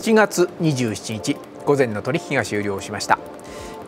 7月27日午前の取引が終了しました。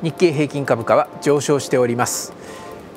日経平均株価は上昇しております。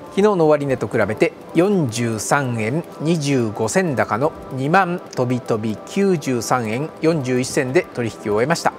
昨日の終値と比べて43円25銭高の2万飛び飛び93円41銭で取引を終えました。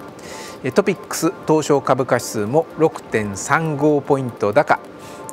トピックス東証株価指数も6.35ポイント高。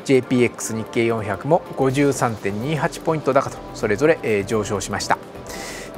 JPX 日経400も53.28ポイント高とそれぞれ上昇しました。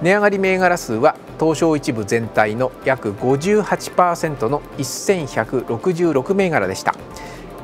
値上がり銘柄数は東証一部全体の約58%の1166銘柄でした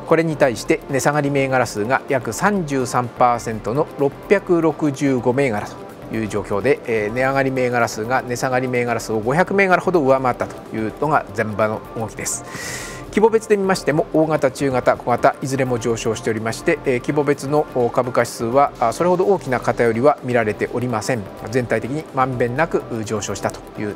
これに対して値下がり銘柄数が約33%の665銘柄という状況で、えー、値上がり銘柄数が値下がり銘柄数を500銘柄ほど上回ったというのが前場の動きです。規模別で見ましても大型、中型、小型いずれも上昇しておりまして、規模別の株価指数はそれほど大きな偏りは見られておりません。全体的にまんべんなく上昇したという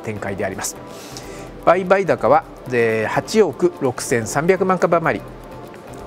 展開であります。売買高は8億6300万株余り。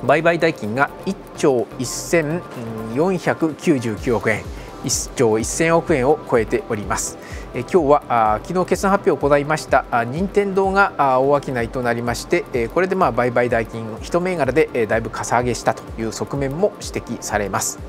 売買代金が1兆1499億円。1兆1000億円を超えております。え今日はあ昨日決算発表を行いました任天堂があ大商いとなりまして、えこれでまあ売買代金一銘柄で、えだいぶかさ上げしたという側面も指摘されます、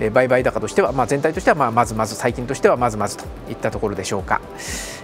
え売買高としては、まあ、全体としてはまあまずまず最近としてはまずまずといったところでしょうか、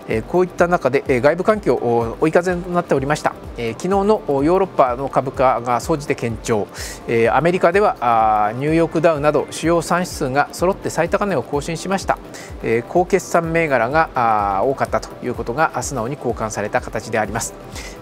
えこういった中で、え外部環境追い風となっておりました、え昨日のヨーロッパの株価が総じて堅調、えアメリカではあニューヨークダウなど主要3指数が揃って最高値を更新しました、え高決算銘柄が多かったということが素直に交換された形であります。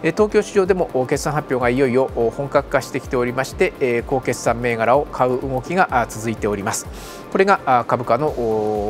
東京市場でも決算発表がいよいよ本格化してきておりまして高決算銘柄を買う動きが続いております。これが株価の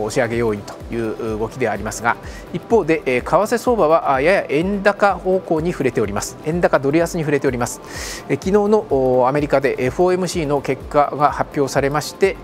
押し上げ要因という動きでありますが一方で為替相場はやや円高方向に触れております。円高ドル安に触れております。昨日のアメリカで FOMC の結果が発表されまして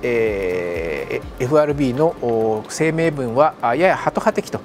FRB の声明文はややハト派的と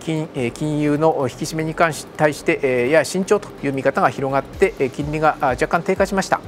金金融の引き締めに関し対してやや慎重という見方が広がって金利が若干低下しました。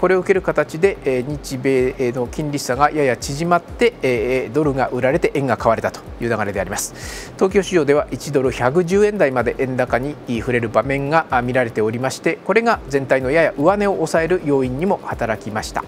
これを受ける形で日米の金利差がやや縮まってドルが売られて円が買われたと。いう流れであります東京市場では1ドル110円台まで円高に触れる場面が見られておりましてこれが全体のやや上値を抑える要因にも働きました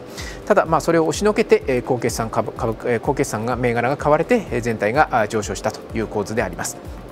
ただまあそれを押しのけて高決算株株高決算が銘柄が買われて全体が上昇したという構図であります。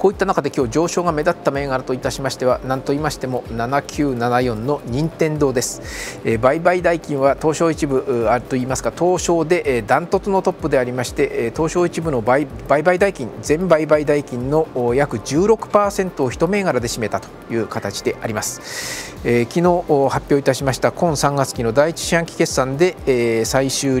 こういった中で今日上昇が目立った銘柄といたしましては何と言いましても7974の任天堂です、えー、売買代金は東証一部あると言いますか東証で、えー、ダントツのトップでありまして、えー、東証一部の売売買代金全売買代金の約16%を一銘柄で占めたという形であります、えー、昨日発表いたしました今3月期の第一四半期決算で、えー、最終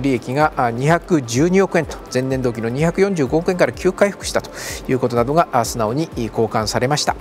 利益が212億円と前年同期の245億円から急回復したということなどが素直に交換されました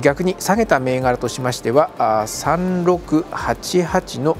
逆に下げた銘柄としましては3688の、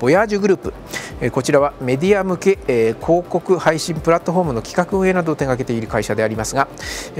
ボヤージュグループこちらはメディア向け、広告配信プラットフォームの企画運営などを手掛けている会社でありますが、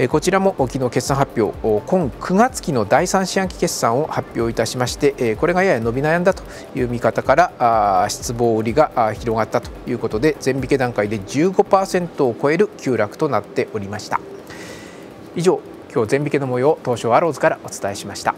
こちらも昨日決算発表今9月期の第3四半期決算を発表いたしまして、これがやや伸び悩んだという見方から失望売りが広がったということで全引け段階で15%を超える急落となっておりました。以上今日全引けの模様東証アローズからお伝えしました。